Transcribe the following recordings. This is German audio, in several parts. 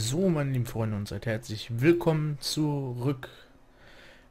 So, meine lieben Freunde, und seid herzlich willkommen zurück.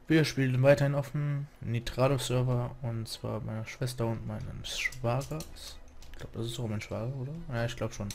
Wir spielen weiterhin auf dem Nitrado-Server, und zwar meiner Schwester und meines Schwagers. Ich glaube, das ist auch mein Schwager, oder? Ja, ich glaube schon.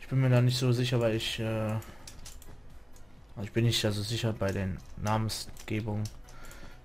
Ich bin mir da nicht so sicher, weil ich... Äh, also ich bin nicht also sicher bei den Namensgebungen.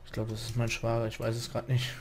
Ich glaube, das ist mein Schwager, ich weiß es gerade nicht.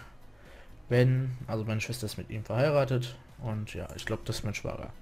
Wenn, also meine Schwester ist mit ihm verheiratet, und ja, ich glaube, das ist mein Schwager.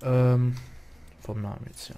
Ähm, vom Namen jetzt, ja.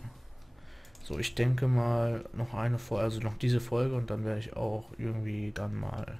So, ich denke mal noch eine Folge, also noch diese Folge und dann werde ich auch irgendwie dann mal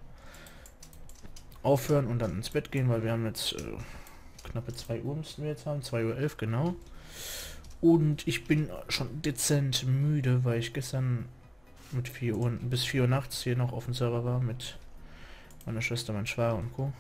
aufhören und dann ins Bett gehen, weil wir haben jetzt äh, knappe 2 Uhr müssten wir jetzt haben, 2 Uhr 11 genau. Und ich bin schon dezent müde, weil ich gestern mit 4 Uhr bis 4 Uhr nachts hier noch auf dem Server war mit meiner Schwester, mein Schwager und Co.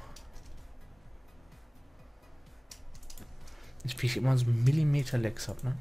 Ich, wie ich immer so Millimeter Lex habe, ne?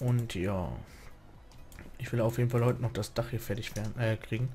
Und ja. Ich will auf jeden Fall heute noch das Dach hier fertig werden, äh, kriegen.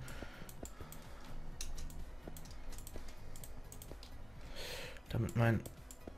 Damit mein,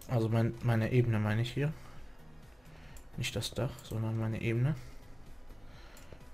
also mein, meine Ebene meine ich hier. Nicht das Dach, sondern meine Ebene.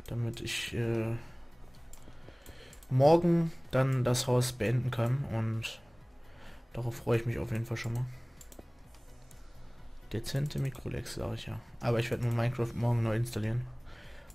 Damit ich äh, morgen dann das Haus beenden kann und darauf freue ich mich auf jeden Fall schon mal. Dezente Mikrolex, sage ich ja. Aber ich werde nur Minecraft morgen neu installieren.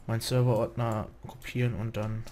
Mein Serverordner kopieren und dann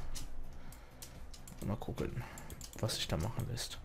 mal gucken, was sich da machen lässt.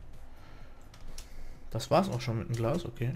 Das war's auch schon mit dem Glas, okay.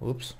Ups.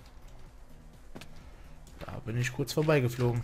Da bin ich kurz vorbeigeflogen.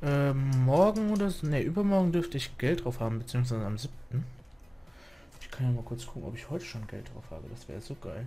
Ähm, morgen oder so, ne, übermorgen dürfte ich Geld drauf haben, beziehungsweise am 7 kann ja mal kurz gucken, ob ich heute schon Geld drauf habe. Das wäre so geil.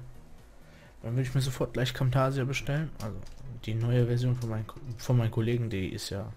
Dann würde ich mir sofort gleich Camtasia bestellen. Also die neue Version von, mein, von meinen Kollegen, die ist ja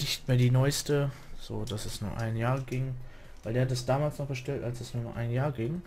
nicht mehr die neueste. So, dass es nur ein Jahr ging. Weil der hat es damals noch bestellt, als es nur ein Jahr ging.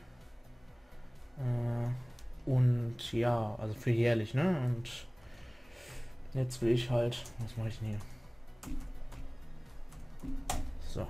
Äh, und ja, also für jährlich, ne? Und jetzt will ich halt... Was mache ich denn hier? So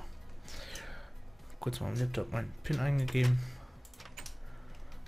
kurz mal am Laptop meinen PIN eingegeben.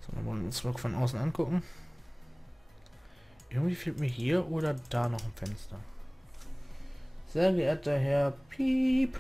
So, dann wollen uns von außen angucken. Irgendwie fehlt mir hier oder da noch ein Fenster. Sehr geehrter Herr Piep.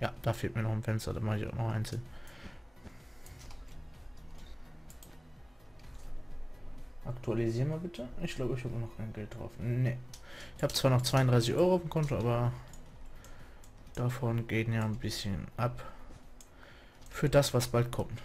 Ja, da fehlt mir noch ein Fenster, da mache ich auch noch einzeln. Aktualisieren wir bitte. Ich glaube, ich habe noch kein Geld drauf. Nee. Ich habe zwar noch 32 Euro auf dem Konto, aber Davon gehen ja ein bisschen ab. Für das, was bald kommt.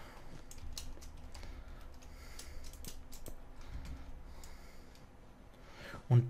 Und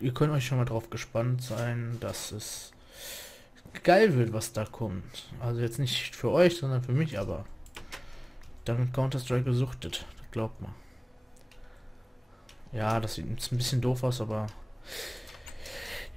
ihr könnt euch schon mal drauf gespannt sein, dass es geil wird, was da kommt. Also jetzt nicht für euch, sondern für mich, aber damit Counter-Strike gesuchtet. Glaubt man. Ja, das sieht ein bisschen doof aus, aber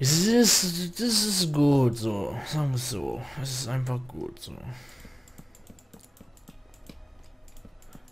es ist, das ist gut so, sagen wir es so. Es ist einfach gut so.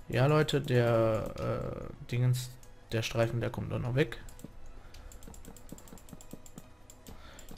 Ja, Leute, der äh, Dingens, der Streifen, der kommt dann noch weg.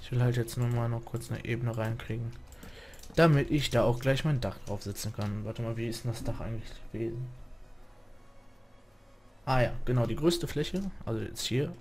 Ich will halt jetzt nur mal noch kurz eine Ebene reinkriegen, damit ich da auch gleich mein Dach drauf sitzen kann. Warte mal, wie ist denn das Dach eigentlich gewesen? Ah ja, genau, die größte Fläche, also jetzt hier,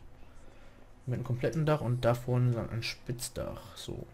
mit einem kompletten Dach und da vorne dann ein Spitzdach. So.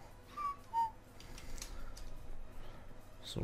So.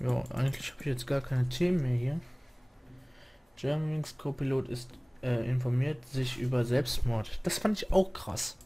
Ja, eigentlich habe ich jetzt gar keine Themen mehr hier. Germanwings Co-Pilot ist äh, informiert sich über Selbstmord. Das fand ich auch krass.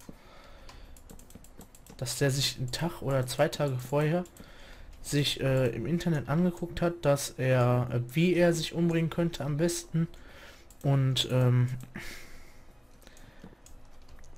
Dass der sich einen Tag oder zwei Tage vorher sich äh, im Internet angeguckt hat, dass er, äh, wie er sich umbringen könnte am besten und ähm,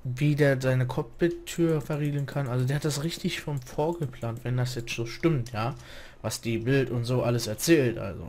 wie der seine Cockpit-Tür verriegeln kann. Also der hat das richtig vom vorgeplant, wenn das jetzt so stimmt, ja, was die Bild und so alles erzählt. Also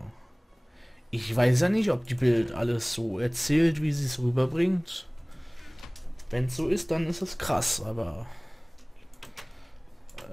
ich weiß ja nicht, ob die Bild alles so erzählt, wie sie es rüberbringt. Wenn es so ist, dann ist es krass, aber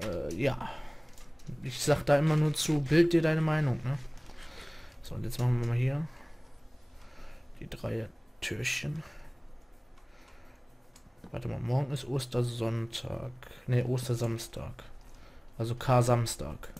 äh, ja ich sag da immer nur zu, bild dir deine Meinung, ne? So, und jetzt machen wir mal hier die drei Türchen. Warte mal, morgen ist Ostersonntag. Ne, Ostersamstag. Also K-Samstag.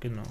Genau.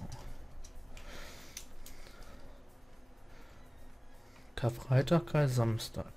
Karfreitag, K-Samstag.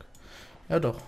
Ja doch.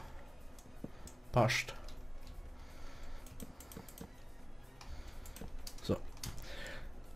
Passt. So.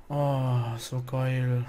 Oh, so geil.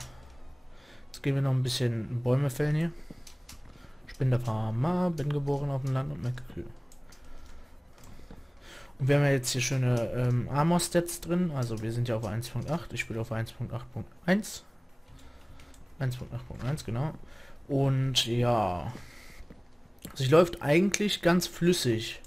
Jetzt gehen wir noch ein bisschen Bäume fällen hier. Ich bin der Farmer, bin geboren auf dem Land und mecke Kühe. Und wir haben ja jetzt hier schöne ähm, Armor-Stats drin. Also wir sind ja auf 1.8. Ich spiele auf 1.8.1. 1.8.1, genau. Und ja. Sie läuft eigentlich ganz flüssig.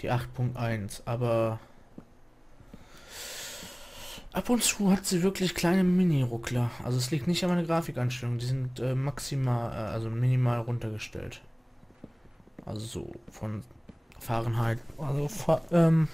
Die 8.1. Aber ab und zu hat sie wirklich kleine Mini-Ruckler. Also es liegt nicht an meiner Grafikanstellung. Die sind äh, maximal, äh, also minimal runtergestellt. Also so von Fahrenheit, also fa ähm,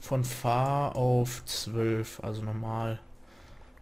von Fahr auf 12, also normal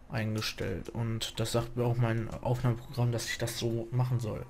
eingestellt. Und das sagt mir auch mein Aufnahmeprogramm, dass ich das so machen soll.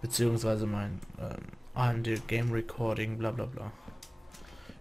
Beziehungsweise mein ähm, AMD Game Recording, bla bla bla.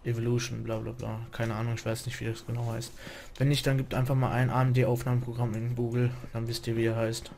Evolution, bla bla bla. Keine Ahnung, ich weiß nicht, wie das genau heißt. Wenn nicht, dann gibt einfach mal ein AMD-Aufnahmeprogramm in Google, dann wisst ihr, wie er heißt.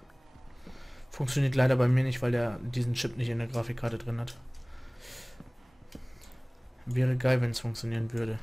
Funktioniert leider bei mir nicht, weil der diesen Chip nicht in der Grafikkarte drin hat. Wäre geil, wenn es funktionieren würde.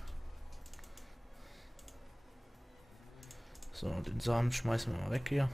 So, den Samen schmeißen wir mal weg hier.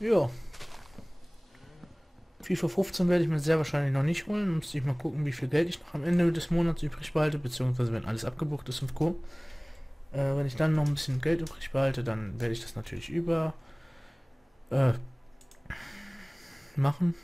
Ja. FIFA 15 werde ich mir sehr wahrscheinlich noch nicht holen. Muss ich mal gucken, wie viel Geld ich noch am Ende des Monats übrig behalte, beziehungsweise wenn alles abgebucht ist und Co. Äh, wenn ich dann noch ein bisschen Geld übrig behalte, dann werde ich das natürlich über äh, machen.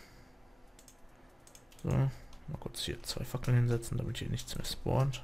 So, mal kurz hier zwei Fackeln hinsetzen, damit hier nichts mehr spawnt.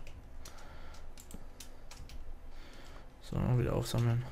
So, wieder aufsammeln.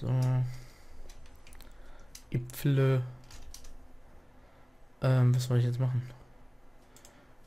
So. Äpfele. Ähm, was soll ich jetzt machen?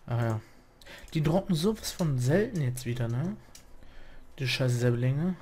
Ah ja. Die droppen sowas von selten jetzt wieder, ne? Die scheiß Säblinge.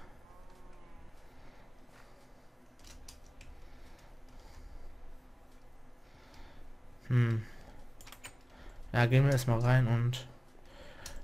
Hm. Ja, gehen wir erstmal rein und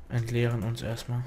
entleeren uns erstmal.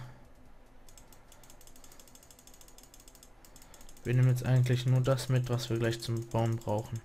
Wir nehmen jetzt eigentlich nur das mit, was wir gleich zum Bauen brauchen.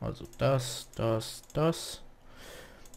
Also das, das, das.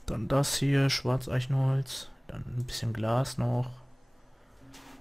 Dann das hier, Schwarzeichenholz. Dann ein bisschen Glas noch.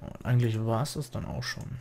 Und eigentlich war es das dann auch schon.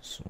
So.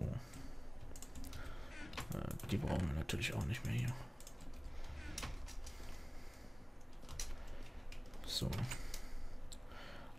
Äh, die brauchen wir natürlich auch nicht mehr hier. So.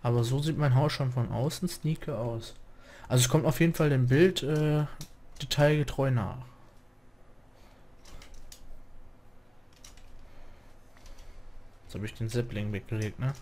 Aber so sieht mein Haus schon von außen sneaker aus. Also es kommt auf jeden Fall dem Bild äh, detailgetreu nach. Jetzt habe ich den Zeppling weggelegt, ne?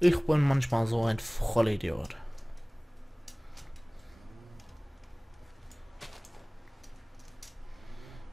Ich bin manchmal so ein Vollidiot.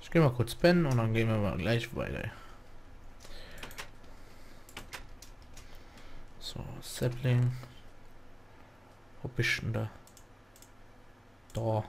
Ich gehe mal kurz pennen und dann gehen wir mal gleich weiter. So, Sapling. Wo bist denn da? Da.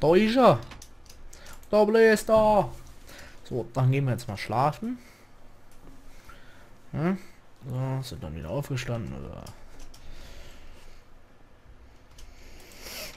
Da ist er. Da bläst da. So, dann gehen wir jetzt mal schlafen. Hm? So, sind dann wieder aufgestanden oder?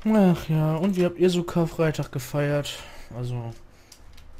Ach ja, und wie habt ihr so Karfreitag gefeiert? Also,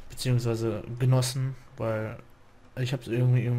beziehungsweise genossen, weil ich habe es irgendwie,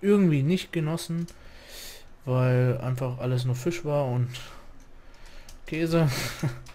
irgendwie nicht genossen, weil einfach alles nur Fisch war und Käse.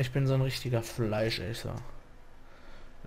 ich bin so ein richtiger Fleischesser.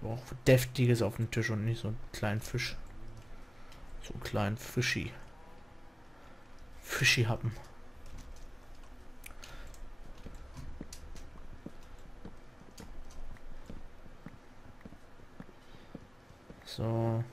Auch deftiges auf dem Tisch und nicht so einen kleinen Fisch. So einen kleinen Fischi. Fischi haben. So.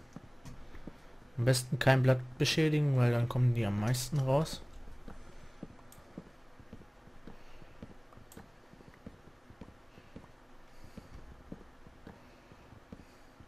Am besten kein Blatt beschädigen, weil dann kommen die am meisten raus.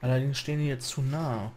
Allerdings stehen die jetzt zu nah.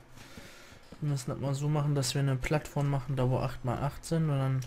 Wir müssen das mal so machen, dass wir eine Plattform machen, da wo 8 x 8 sind und dann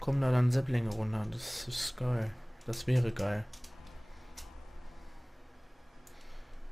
kommen da dann Sepplinge runter. Das ist geil. Das wäre geil.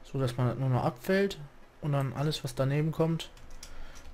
So, dass man nur noch abfällt und dann alles, was daneben kommt,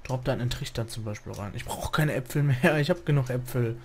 droppt dann in Trichter zum Beispiel rein. Ich brauche keine Äpfel mehr. Ich habe genug Äpfel.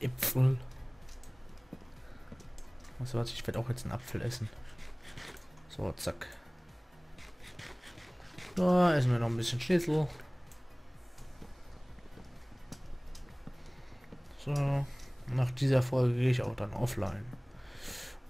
Äpfel. Was was? Ich werde auch jetzt einen Apfel essen. So, zack. So, essen wir noch ein bisschen Schnitzel. So, nach dieser Folge gehe ich auch dann offline.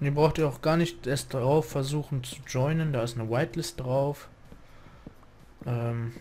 Und ihr braucht ihr auch gar nicht erst drauf versuchen zu joinen. Da ist eine Whitelist drauf. Ähm,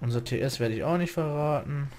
unser TS werde ich auch nicht verraten.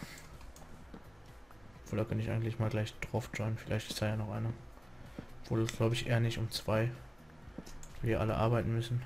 Obwohl, da kann ich eigentlich mal gleich drauf joinen. Vielleicht ist da ja noch einer. Obwohl, glaube ich, eher nicht um zwei. Wir alle arbeiten müssen.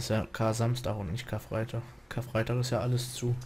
Ist ja K-Samstag und nicht Karfreitag. Karfreitag ist ja alles zu.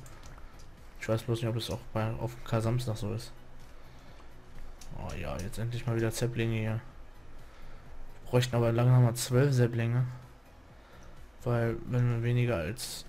Ich weiß bloß nicht, ob es auch bei auf K-Samstag so ist. Oh ja, jetzt endlich mal wieder Zepplinge hier. Wir bräuchten aber langsam mal zwölf Zepplinge. Weil wenn wir weniger als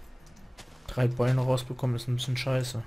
drei Beine rausbekommen, ist ein bisschen scheiße.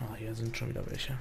Ah, hier sind schon wieder welche.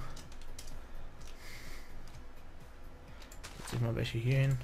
Jetzt mal welche hier hin.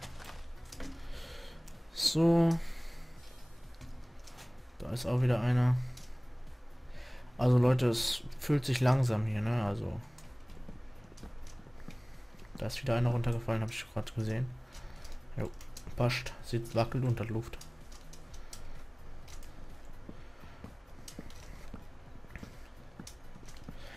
So. Da ist auch wieder einer. Also Leute, es fühlt sich langsam hier, ne? Also. Da ist wieder einer runtergefallen, habe ich gerade gesehen. Jo, passt. Sieht wackelt unter Luft.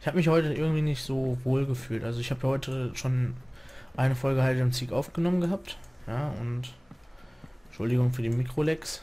Ich habe mich heute irgendwie nicht so wohl gefühlt. Also ich habe heute schon eine Folge halt im Sieg aufgenommen gehabt. Ja, und Entschuldigung für die Mikrolex.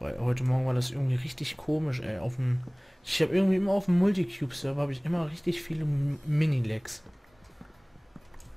Weil heute Morgen war das irgendwie richtig komisch, ey. Auf dem, ich habe irgendwie immer auf dem Multicube-Server habe ich immer richtig viele Mini-Legs.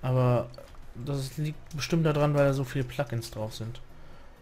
Aber das liegt bestimmt daran, weil da so viele Plugins drauf sind.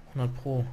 100 Pro.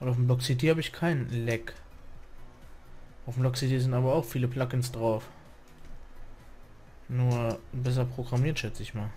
Und auf dem Block CD habe ich keinen Lag. Auf dem Block CD sind aber auch viele Plugins drauf. Nur besser programmiert, schätze ich mal.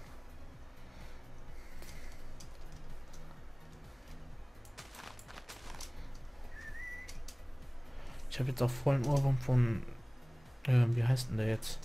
Ich habe jetzt auch vollen Ohrwurm von, äh, wie heißt denn der jetzt?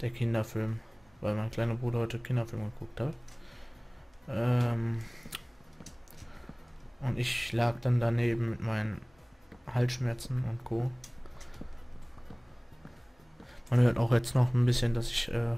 Der Kinderfilm, weil mein kleiner Bruder heute Kinderfilm geguckt hat. Ähm, und ich lag dann daneben mit meinen Halsschmerzen und Co. Man hört auch jetzt noch ein bisschen, dass ich äh,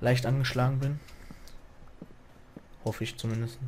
leicht angeschlagen bin. Hoffe ich zumindest.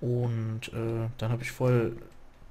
Und äh, dann habe ich voll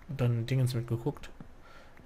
dann Dingens mitgeguckt.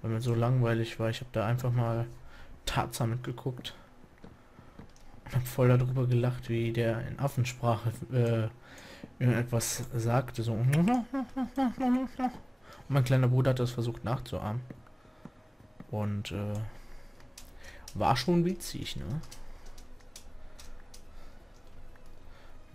Weil mir so langweilig war. Ich habe da einfach mal Tarzan mitgeguckt. Und habe voll darüber gelacht, wie der in Affensprache äh, irgendetwas sagte. So. Und mein kleiner Bruder hat das versucht nachzuahmen. Und äh, war schon witzig, ne?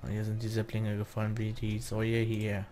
Ah, hier sind die Säpplinge gefallen wie die Säue hier.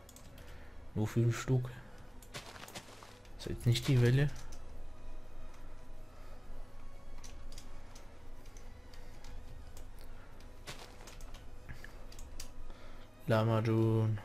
Nur fünf Stück. Ist jetzt nicht die Welle. Lamajun.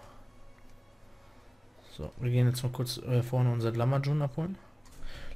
So, wir gehen jetzt mal kurz äh, vorne unser Lamajun abholen.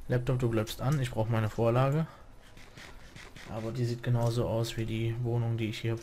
Laptop, du bleibst an. Ich brauche meine Vorlage. Aber die sieht genauso aus wie die Wohnung, die ich hier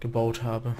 gebaut habe.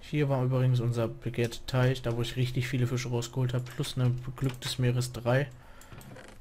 Hier war übrigens unser begehrter Teich, da wo ich richtig viele Fische rausgeholt habe, plus eine Glück des Meeres 3.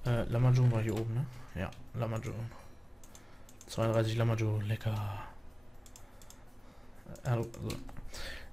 Äh, Lamajun war hier oben, ne? Ja, Lamajun. 32 Lamajun, lecker. Also,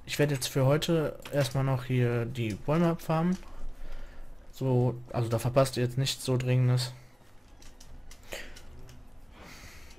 ich werde jetzt für heute erstmal noch hier die Bäume abfarmen. So, also da verpasst ihr jetzt nichts so dringendes.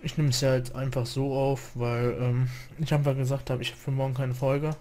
Ich nehme es ja jetzt einfach so auf, weil ähm, ich einfach gesagt habe, ich habe für morgen keine Folge.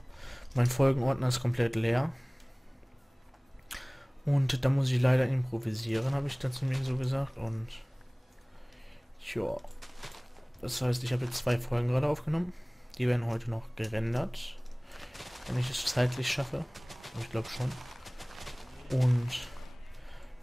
Mein Folgenordner ist komplett leer. Und da muss ich leider improvisieren, habe ich dazu mir so gesagt. Und ja, das heißt, ich habe jetzt zwei Folgen gerade aufgenommen. Die werden heute noch gerendert, wenn ich es zeitlich schaffe. Ich glaube schon. Und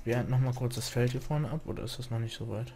wir ernten noch mal kurz das Feld hier vorne ab, oder ist das noch nicht so weit?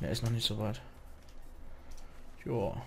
Er ist noch nicht so weit. Ja,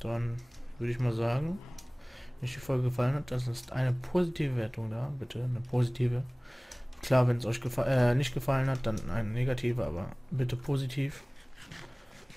dann würde ich mal sagen, Wenn euch die Folge gefallen hat, das ist eine positive Wertung da, bitte, eine positive. Klar, wenn es euch gefa äh, nicht gefallen hat, dann eine negative, aber bitte positiv.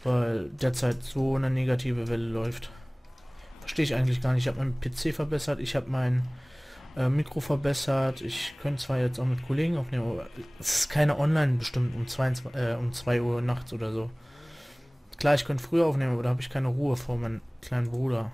Weil derzeit so eine negative Welle läuft. Verstehe ich eigentlich gar nicht. Ich habe meinen PC verbessert, ich habe mein äh, Mikro verbessert. Ich könnte zwar jetzt auch mit Kollegen aufnehmen, aber es ist keine Online bestimmt um 2, äh, um 2 Uhr nachts oder so. Klar, ich könnte früher aufnehmen, aber da habe ich keine Ruhe vor meinem kleinen Bruder.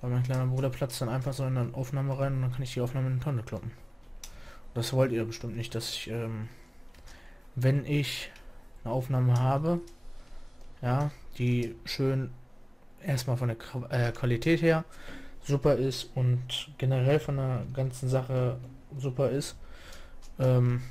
Weil mein kleiner Bruder platzt dann einfach so in eine Aufnahme rein und dann kann ich die Aufnahme in die Tonne kloppen. Das wollt ihr bestimmt nicht, dass ich, ähm, wenn ich eine Aufnahme habe, ja, die schön erstmal von der äh, Qualität her super ist und generell von der ganzen Sache super ist, ähm,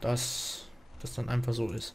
dass das dann einfach so ist.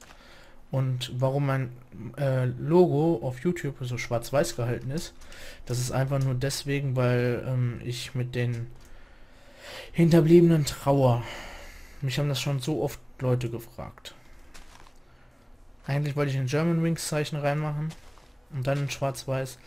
Und warum mein äh, Logo auf YouTube so schwarz-weiß gehalten ist, das ist einfach nur deswegen, weil ähm, ich mit den Hinterbliebenen trauer. Mich haben das schon so oft Leute gefragt. Eigentlich wollte ich ein German Wings Zeichen reinmachen und dann schwarz-weiß.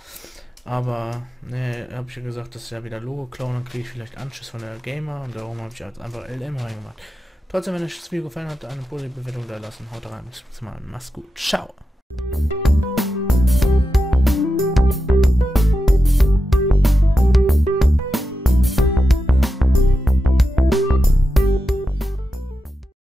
Aber ne, habe ich ja gesagt, das ist ja wieder Logo klauen, dann kriege ich vielleicht Anschiss von der Gamer und darum habe ich jetzt einfach LM reingemacht. Trotzdem, wenn euch das Video gefallen hat, eine positive Bewertung da lassen. Haut rein, bis zum nächsten Mal. Mach's gut. Ciao.